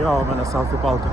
Я у мене селфі-палка.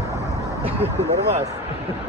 Нормас.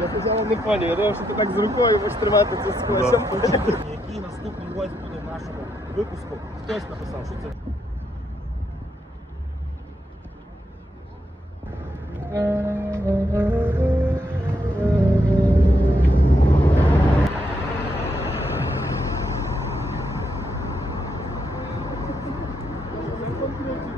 Я спочатку не поняв, я думав, що ти так з рукою будеш тримати це скотчем. Який наступний гость буде в нашому випуску? Хтось написав, що це.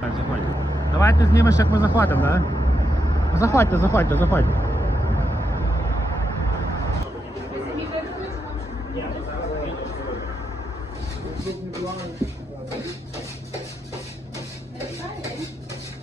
Заходь. Давай ти знімеш, як ми захватимо, да? Заходьте, заходьте, заходьте.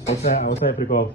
Оце, оце прикол.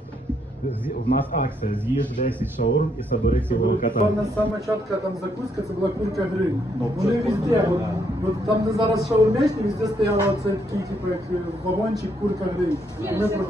У нас акція, з'їж 10 шаурм і собери цілого кота. Саме саме чітка там закуска, це була курка гриль. Ну, Вони це везде, курка, от, от там де зараз шаурмячні, везде стояло оце такий, типу, як е, вагончик курка гриль. Ми про-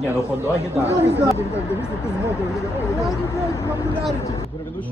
Ні, ну хот-доги, так. не знаю, як дивись, ти згодом.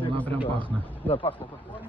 Ну, Вона прям пахне. Да, пахне, пахне.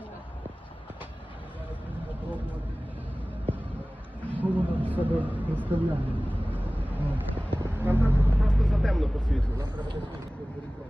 Що вона в себе представляє? Нам треба просто затемно по. Нам треба посвітло.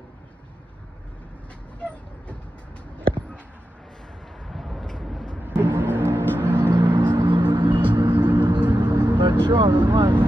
Та чого, нормально.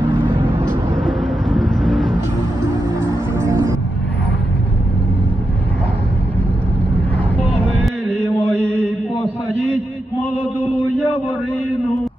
Моїй посадіть молоду яворину.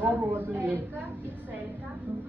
Пробувати.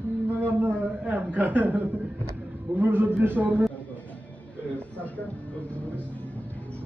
Наверно, М-ка. Бо ми вже дві шаурми. Сашка,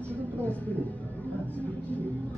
що ти треба стоїть?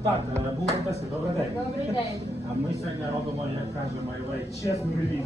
Так, е, був добрий день. Добрий день. А ми сьогодні робимо, як каже Майвей, чесний ревіз.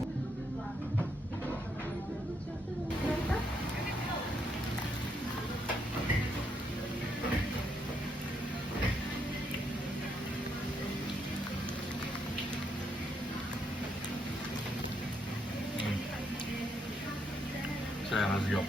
Це розйом.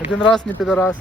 Один раз не підарас.